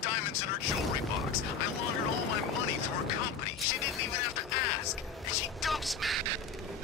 diamonds in her jewelry box. I laundered all my money through her company. She didn't even have to ask. And she dumps me.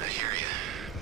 I hear you.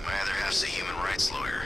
My other half's a human rights lawyer.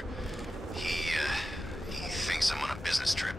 He, uh, he thinks I'm on a business trip.